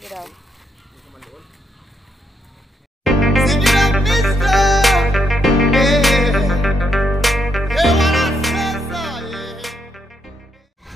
Sige daw. Sing it up, mister.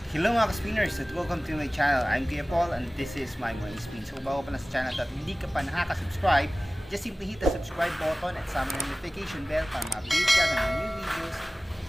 Hello mga ka-spinners at welcome to my channel. I'm Kuya Paul and this is my morning spin. So bago pa lang sa channel at hindi ka pa nakaka-subscribe, just simply hit the subscribe button at sama notification bell para ma-update ka ng new videos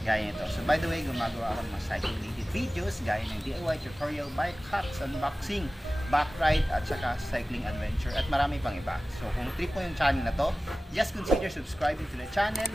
gaya nito. So by the way, gumagawa ako ng mga cycling related videos gaya ng DIY tutorial, bike hacks, unboxing, back ride at saka cycling adventure at marami pang iba. So kung trip mo yung channel na to, just consider subscribing to the channel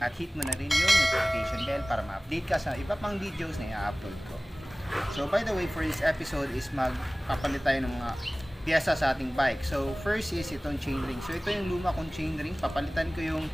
at hit mo na rin yung notification bell para ma-update ka sa iba pang videos na i-upload ko. So by the way, for this episode is magpapalit tayo ng mga piyesa sa ating bike. So first is itong chainring. So ito yung luma kong chainring. Papalitan ko yung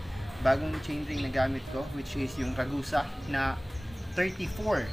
bagong chainring na gamit ko which is yung Ragusa na 34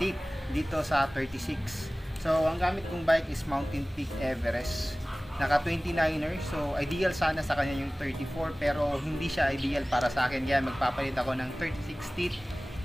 teeth dito sa 36. So ang gamit kong bike is Mountain Peak Everest. Naka 29er. So ideal sana sa kanya yung 34 pero hindi siya ideal para sa akin. Kaya magpapalit ako ng 36 teeth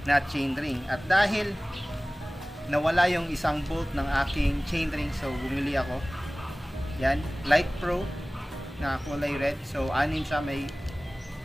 na chainring. At dahil nawala yung isang bolt ng aking chainring so bumili ako yan light pro na kulay red so anim siya may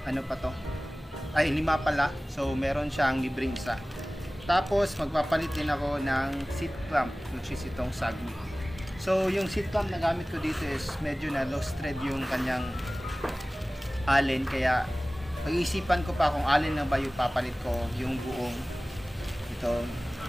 ano pa to ay lima pala so meron siyang libreng isa tapos magpapalit din ako ng seat clamp which is itong sagmi so yung seat clamp na gamit ko dito is medyo na lost thread yung kanyang allen. Kaya pag-iisipan ko pa kung allen na ba yung papalit ko yung buong ito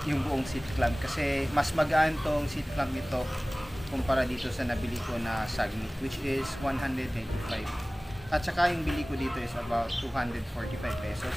yung buong seat clamp kasi mas magaan tong seat clamp nito kumpara dito sa nabili ko na Sagmi which is 125 at saka yung bili ko dito is about 245 pesos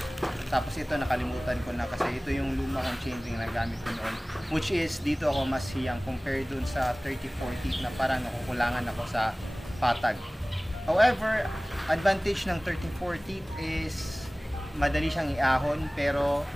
tapos ito nakalimutan ko na kasi ito yung luma kong chainring na gamit ko noon. Which is dito ako mas hiyang compared dun sa 3040 na parang nakukulangan ako sa patag. However advantage ng 1340 is madali siyang iahon pero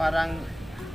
parang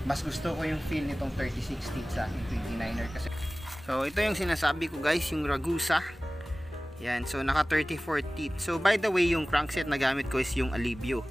mas gusto ko yung feel nitong 36 teeth sa aking 29er kasi. So ito yung sinasabi ko guys yung Ragusa. Yan so naka 34 teeth so by the way yung crankset na gamit ko is yung Alibio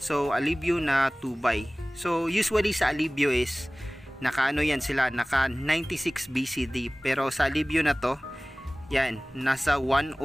so Alibio na 2x so usually sa Alibio is naka ano yan sila naka 96 BCD pero sa Alibio na to yan, nasa 104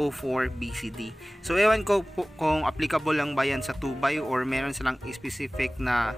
BCD. So, ewan ko po kung applicable lang ba yan sa 2x or meron silang specific na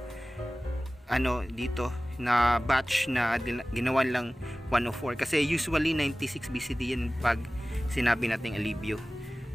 ano dito na batch na ginawan lang 104 kasi usually 96 BCD yan pag sinabi nating alibio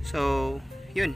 so yun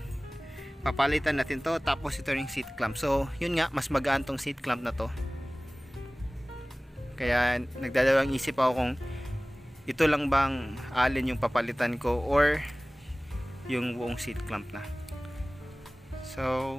papalitan natin to tapos ito ring seat clamp. So yun nga mas magaan tong seat clamp na to. Kaya nagdadalawang isip ako kung ito lang bang allen yung papalitan ko or yung buong seat clamp na. So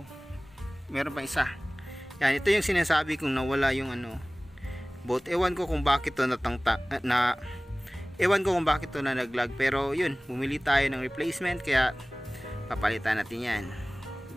meron pa isa. Yan, ito yung sinasabi kong nawala yung ano boat. Ewan ko kung bakit to natangta na ewan ko kung bakit to na naglag. Pero yun, bumili tayo ng replacement kaya papalitan natin yan.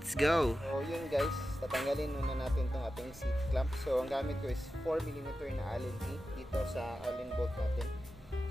Let's go. So yun guys, tatanggalin muna natin tong ating seat clamp. So ang gamit ko is 4mm na Allen key dito sa Allen bolt natin.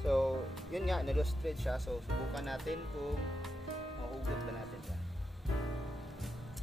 So yun nga, na-lost thread siya. So subukan natin kung mahugot ba natin siya.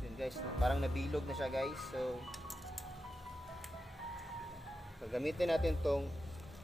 Yun guys, parang nabilog na siya guys. So gagamitin natin tong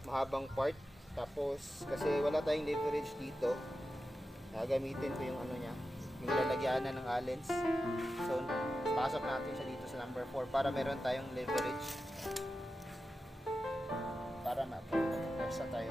mahabang part tapos kasi wala tayong leverage dito gagamitin ko yung ano niya yung lalagyanan ng allens so pasok natin siya dito sa number 4 para meron tayong leverage para ma-forsa tayo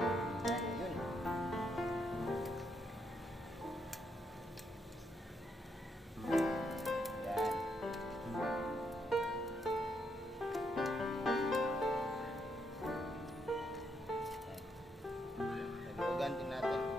yun din natin.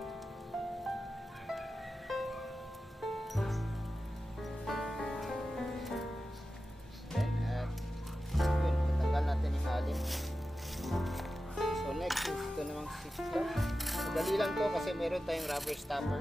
Kasi meron tayong rubber stopper.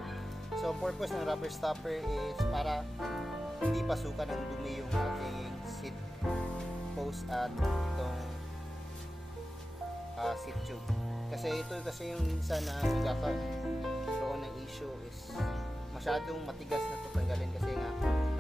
So purpose ng rubber stopper is para hindi pasukan ng dumi yung ating seat post at itong uh, seat tube. Kasi ito kasi yung minsan na nagkakaroon ng issue is masyadong matigas na tatanggalin kasi nga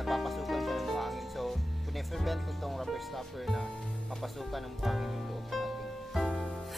napapasukan siya ng buhangin. So, ko itong rubber stopper na papasukan ng buhangin yung loob ng ating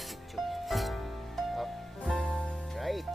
seat tube. Alright.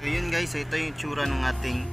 So yun guys, ito yung tsura ng ating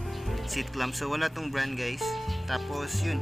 seat clamp. So wala tong brand guys. Tapos yun,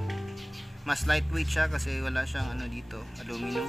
mas lightweight siya kasi wala siyang ano dito, aluminum.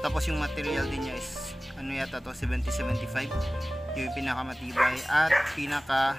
Tapos yung material din niya is ano yata to, 7075. Yung pinakamatibay at pinaka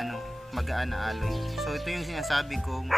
ano, magaan na alloy. So ito yung sinasabi kong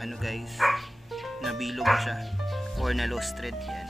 ano guys, nabilog siya or na lost thread yan.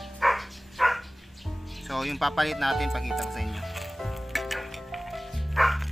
So yung papalit natin pakita ko sa inyo.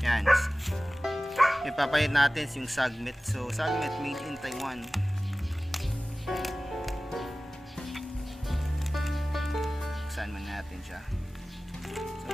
Yan. Yung papalit natin yung Sagmet. So Sagmet made in Taiwan. Saan man natin siya. So.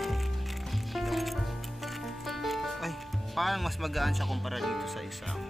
Ay, parang mas magaan siya kumpara dito sa isang.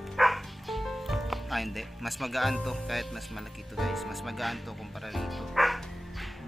Ah, hindi. Mas magaan to kahit mas malaki to guys. Mas magaan to kumpara dito.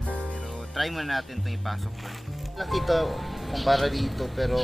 Pero try muna natin itong ipasok ko. Laki to kumpara dito pero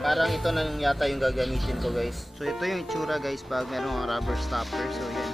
parang ito na yata yung gagamitin ko guys. So ito yung itsura guys pag meron mga rubber stopper. So yan.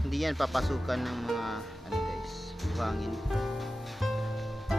Hindi yan papasukan ng mga ano guys, buhangin.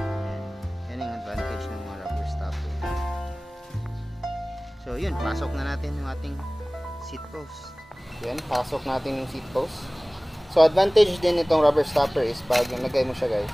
Yan. Yan yung advantage ng mga rubber stopper. So yun, pasok na natin yung ating seat post. Yan, pasok natin yung seat post. So advantage din itong rubber stopper is pag nilagay mo siya guys.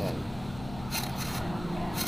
Yan.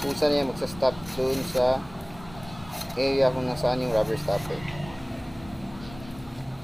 Pusa niya magsa-stop doon sa area kung nasaan yung rubber stopper.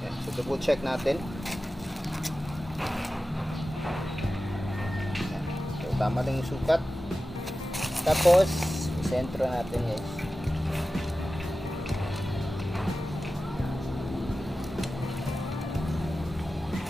Yan. So double check natin. Yan. So tama lang yung sukat. Tapos, sentro natin guys.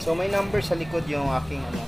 So may number sa likod yung aking ano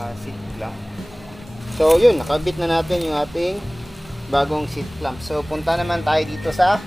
ah, seat clamp. So yun, nakabit na natin yung ating bagong seat clamp. So punta naman tayo dito sa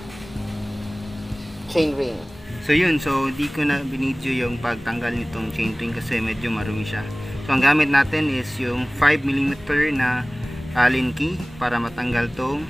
chain ring. So yun, so di ko na binidyo yung pagtanggal nitong chain ring kasi medyo marumi siya. So ang gamit natin is yung 5mm na Allen key para matanggal tong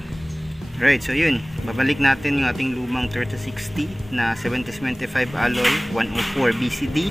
Right, so yun, babalik natin yung ating lumang 3060 na 7075 alloy 104 BCD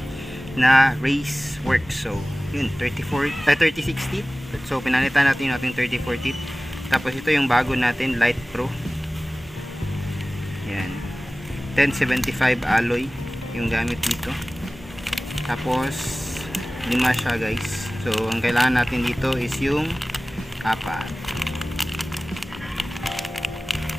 na race work. So, yun, 34, uh, 3060. So, pinalitan natin yung ating 3040. Tapos ito yung bago natin, Light Pro. Yan. 1075 alloy yung gamit dito. Tapos, lima siya guys. So, ang kailangan natin dito is yung apat.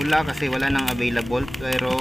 Pula kasi wala nang available pero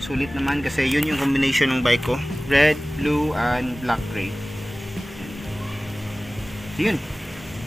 sulit naman kasi yun yung combination ng bike ko. Red, blue, and black gray. So yun.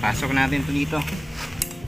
Pasok natin to dito.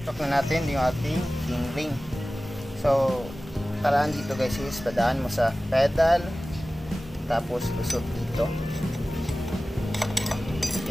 Pasok na natin yung ating king ring. So paraan dito guys is padaan mo sa pedal tapos lusot dito.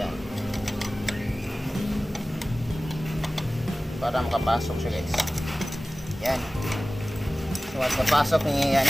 Yan. Para makapasok siya guys yan. So, at papasok niyo yan.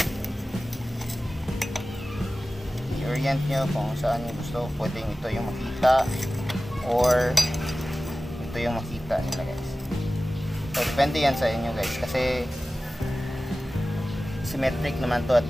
I-orient nyo kung saan nyo gusto. Pwedeng ito yung makita or ito yung makita nila guys. So, depende yan sa inyo guys. Kasi symmetric naman to. At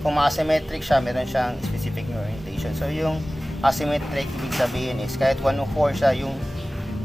kung ma-asymmetric siya, meron siyang specific orientation. So, yung asymmetric, ibig sabihin is kahit 104 siya, yung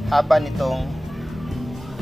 haba nitong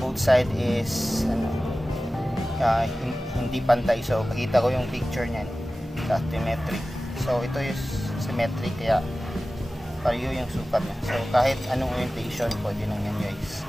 both side is ano, uh, hindi pantay. So makita ko yung picture niyan sa symmetric. So ito is symmetric kaya pareho yung sukat niya. So kahit anong orientation pwede lang yan guys.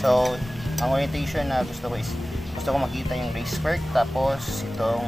So ang orientation na gusto ko is gusto ko makita yung race work tapos itong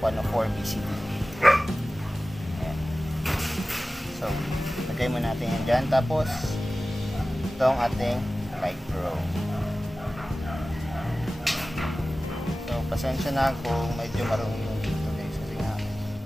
104 BCD so lagay mo natin yan dyan. Tapos itong ating micro. So, pasensya na kung medyo marumi yung dito guys. Kasi nga,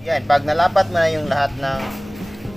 yan, pag nalapat mo na yung lahat ng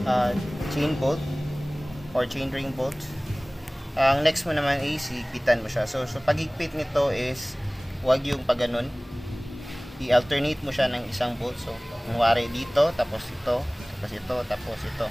uh, chain bolt or chain ring bolt, ang next mo naman is higpitan mo siya. So, so paghigpit nito is wag yung pag. I-alternate mo siya ng isang bolt. So, kunwari dito, tapos ito, tapos ito, tapos ito.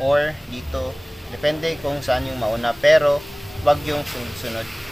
Or dito, depende kung saan yung mauna. Pero, wag yung sunod-sunod.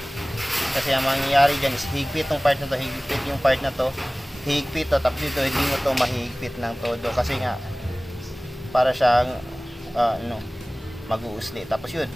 Kasi ang mangyayari dyan is higpit tong part na to, higpit yung part na to, higpit to, tapos dito hindi mo to mahigpit ng todo. Kasi nga, para siyang, uh, ano, mag-uusli. Tapos yun,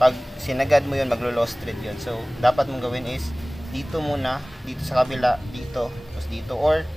pag sinagad mo yun, maglo-lost thread yun. So, dapat mong gawin is, dito muna, dito sa kabila, dito, tapos dito, or,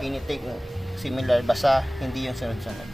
ini-take mo, similar, basta hindi yung sunod-sunod.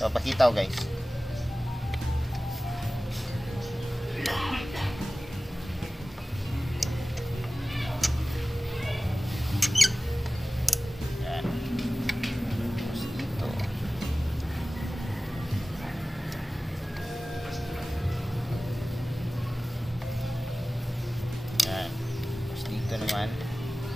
So, pakita ko guys.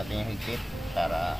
Natin yung higpit para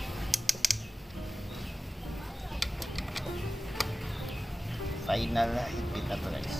final na higpit na to guys.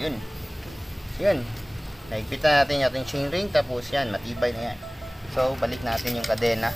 Yun. Yun. Nahigpit na natin yung chain ring tapos yan, matibay na yan. So, balik natin yung kadena.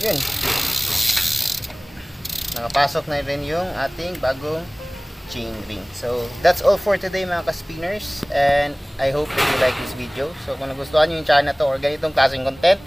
Yun. Nakapasok na rin yung ating bagong chain ring. So, that's all for today mga ka-spinners. And I hope that you like this video. So, kung nagustuhan nyo yung channel to or ganitong klaseng content,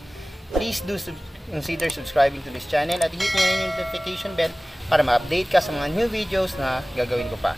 please do sub- consider subscribing to this channel at hit nyo rin yung notification bell para ma-update ka sa mga new videos na gagawin ko pa.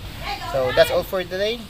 So, that's all for today.